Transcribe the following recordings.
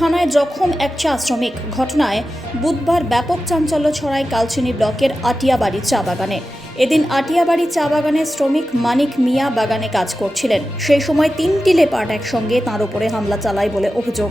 হানায় জখম এক চা শ্রমিক। ঘটনায় বুধবার ব্যাপক চাঞ্চল্য ছড়ায় কালচিনি ব্লকের আটিয়াবাড়ি চা বাগানে। এদিন আটিয়াবাড়ি চা বাগানের শ্রমিক মানিক মিয়া বাগানে কাজ করছিলেন। সেই সময় তিনটি লেপার্ড একসঙ্গে তাঁর উপরে হামলা চালায় বলে অভিযোগ।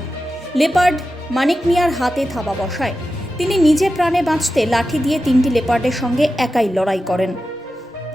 লেপার্ড মানিক মিয়ার হাতে থাবা বসায়। তিনি নিজে প্রাণে বাঁচতে লাঠি দিয়ে তিনটি লেপার্ডের সঙ্গে একাই লড়াই করেন।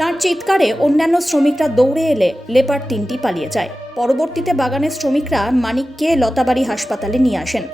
তার চিৎকারে অন্যান্য শ্রমিকরা দৌড়ে এলে লেপার তিনটি পালিয়ে যায়। পরবর্তীতে বাগানের শ্রমিকরা মানিককে লতাবাড়ি হাসপাতালে নিয়ে আসেন।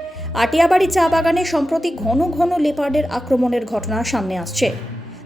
আটিয়াবাড়ি চা বাগানে সম্প্রতি ঘন ঘন লেপার্ডের আক্রমণের ঘটনা সামনে আসছে।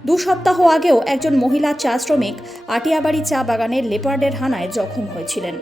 দু সপ্তাহ আগেও একজন মহিলা চা শ্রমিক আটিয়াবাড়ি চা বাগানে লেপার্ডের হানায় জখম হয়েছিলেন।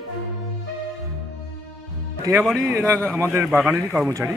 আটিয়াবাড়ি, এরা আমাদের বাগানেরই কর্মচারী।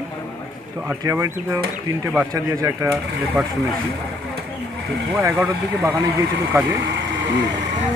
তো আটিয়াবাড়িতে তো তিনটে বাচ্চা দিয়েছে একটা লেপার শুনেছি তো এগারোটার দিকে বাগানে গিয়েছিল কাজে।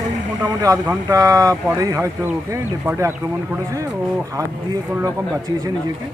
ওই মোটামুটি আধ ঘণ্টা পরেই হয়তো ওকে লেপার্ডে আক্রমণ করেছে। ও হাত দিয়ে কোনো রকম বাঁচিয়েছে নিজেকে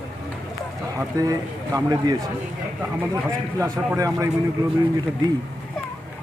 হাতে কামড়ে দিয়েছে। তা আমাদের হসপিটালে আসার পরে আমরা ইমিউনোগ্লোবিন যেটা দিই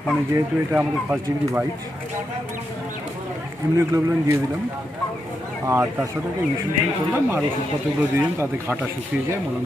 মানে যেহেতু এটা আমাদের ফার্স্ট ডিগ্রি বাইট ইমিউনোগ্লোবিন দিয়ে দিলাম। আর তার সাথে ইনসুলেশন করলাম আর ওষুধপত্রগুলো দিয়ে দিলাম তাতে ঘাটা শুকিয়ে যায় মলম